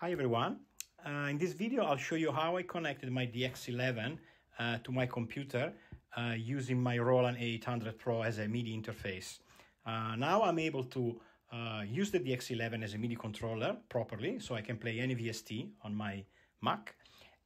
Hi everyone. Uh, in this video I'll show you how I connected my DX11 uh, to my computer uh, using my Roland A800 Pro as a MIDI interface. Uh, now I'm able to uh, use the DX11 as a MIDI controller properly so I can play any VST on my Mac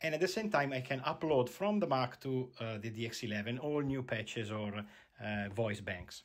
and at the same time I can upload from the Mac to uh, the DX11 all new patches or voice banks.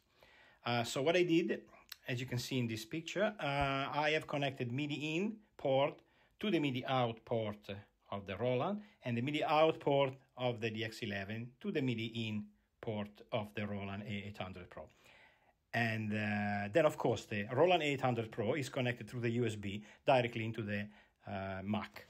so what I did as you can see in this picture, I have connected MIDI in port to the MIDI out port of the Roland and the MIDI out port of the DX11 to the MIDI in port of the Roland A800 Pro. And uh, then, of course, the Roland A800 Pro is connected through the USB directly into the uh, Mac.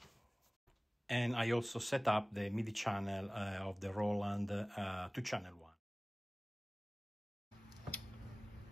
And I also set up the MIDI channel uh, of the Roland uh, to channel 1.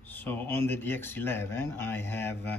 So on the DX11 I have uh,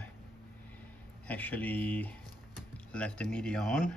actually left the MIDI on,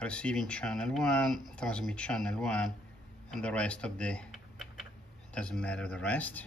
receiving channel 1, transmit channel 1 and the rest of the, doesn't matter the rest.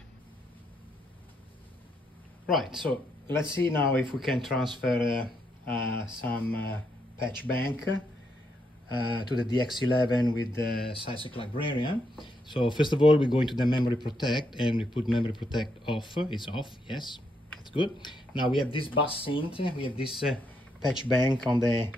Right, so let's see now if we can transfer uh, uh, some uh, patch bank uh, to the DX11 with the Sysex Librarian. So first of all, we go into the memory protect and we put memory protect off. It's off, yes, that's good. Now we have this bus synth, we have this uh, patch bank on the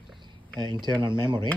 uh, internal memory.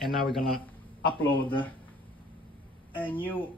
And now we're gonna upload a new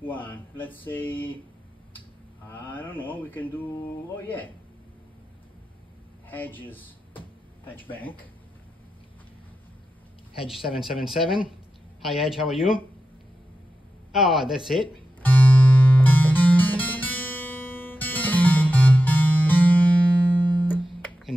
one. Let's say, I don't know, we can do, oh yeah, Hedges patch bank. Hedge 777. Hi Hedge, how are you? Ah, that's it.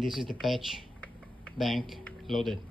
This is the patch bank loaded.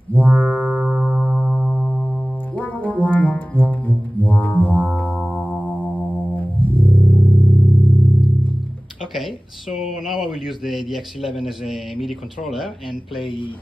Okay, so now I will use the, the DX11 as a MIDI controller and play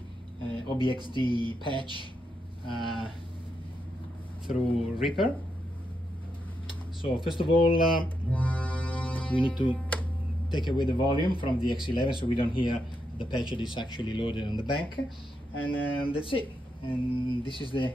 uh, OBXD patch uh, through Reaper. So first of all, uh, we need to take away the volume from the DX11 so we don't hear the patch that is actually loaded on the bank. And um, that's it. And this is the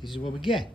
this is what we get.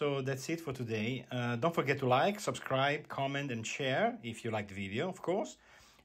So that's it for today. Uh, don't forget to like, subscribe, comment and share if you like the video, of course.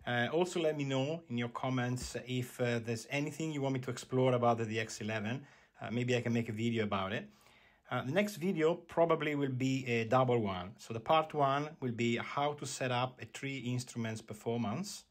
Uh, also let me know in your comments if uh, there's anything you want me to explore about the DX11. Uh, maybe I can make a video about it. Uh, the next video probably will be a double one. So the part one will be how to set up a three instruments performance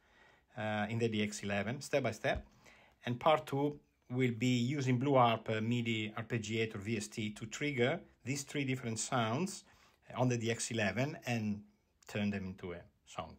uh, in the DX11 step by step. And part two will be using BlueARP MIDI arpeggiator VST to trigger these three different sounds on the DX11 and turn them into a song.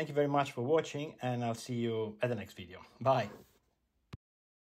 Thank you very much for watching and I'll see you at the next video. Bye.